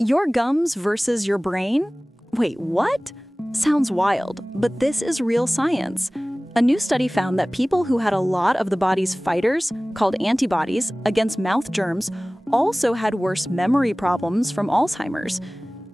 Your gums versus your brain? Wait, what? Sounds wild, but this is real science. A new study found that people who had a lot of the body's fighters, called antibodies, against mouth germs also had worse memory problems from Alzheimer's.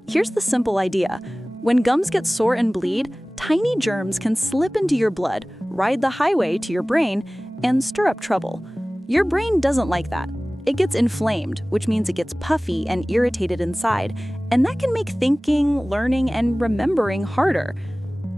Here's the simple idea. When gums get sore and bleed, tiny germs can slip into your blood, ride the highway to your brain, and stir up trouble. Your brain doesn't like that. It gets inflamed, which means it gets puffy and irritated inside, and that can make thinking, learning, and remembering harder.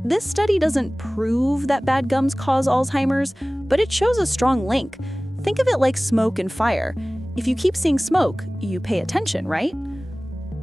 This study doesn't prove that bad gums cause Alzheimer's, but it shows a strong link. Think of it like smoke and fire. If you keep seeing smoke, you pay attention, right?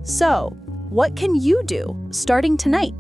So, what can you do starting tonight?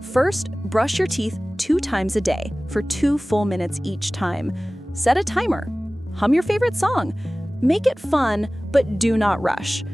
First, brush your teeth two times a day for two full minutes each time. Set a timer. Hum your favorite song. Make it fun, but do not rush.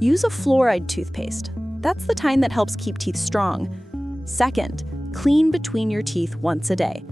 Use a fluoride toothpaste. That's the kind that helps keep teeth strong. Second, clean between your teeth once a day.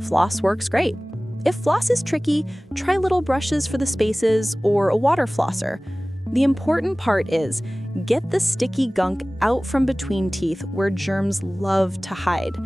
Floss works great. If floss is tricky, try little brushes for the spaces or a water flosser. The important part is get the sticky gunk out from between teeth where germs love to hide.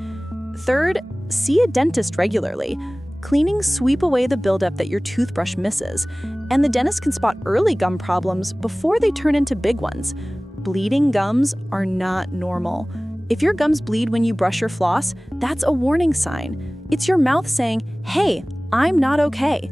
Third, see a dentist regularly. Cleaning sweep away the buildup that your toothbrush misses, and the dentist can spot early gum problems before they turn into big ones. Bleeding gums are not normal. If your gums bleed when you brush your floss, that's a warning sign. It's your mouth saying, hey, I'm not okay.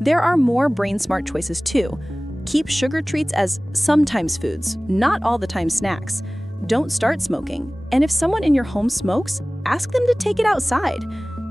There are more brain smart choices too. Keep sugar treats as sometimes foods, not all the time snacks. Don't start smoking. And if someone in your home smokes, ask them to take it outside.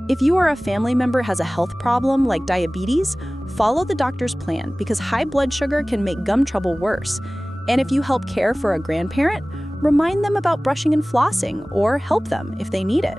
If you or a family member has a health problem like diabetes, follow the doctor's plan because high blood sugar can make gum trouble worse. And if you help care for a grandparent, remind them about brushing and flossing or help them if they need it.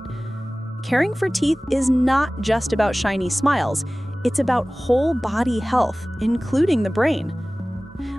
Caring for teeth is not just about shiny smiles, it's about whole body health, including the brain.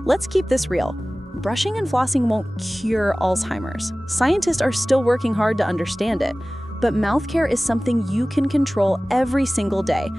Let's keep this real. Brushing and flossing won't cure Alzheimer's. Scientists are still working hard to understand it but mouth care is something you can control every single day.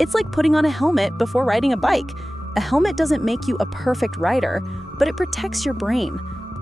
It's like putting on a helmet before riding a bike. A helmet doesn't make you a perfect rider, but it protects your brain.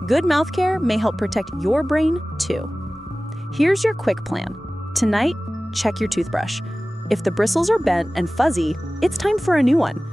Good mouth care may help protect your brain too. Here's your quick plan. Tonight, check your toothbrush. If the bristles are bent and fuzzy, it's time for a new one.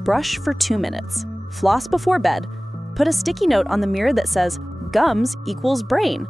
Brush for two minutes. Floss before bed. Put a sticky note on the mirror that says, gums equals brain.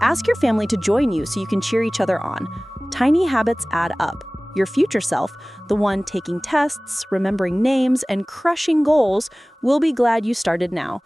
Ask your family to join you so you can cheer each other on. Tiny habits add up. Your future self, the one taking tests, remembering names, and crushing goals, will be glad you started now.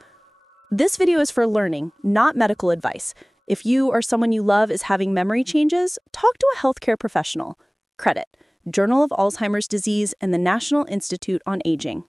This video is for learning, not medical advice. If you or someone you love is having memory changes, talk to a healthcare professional. Credit Journal of Alzheimer's Disease and the National Institute on Aging.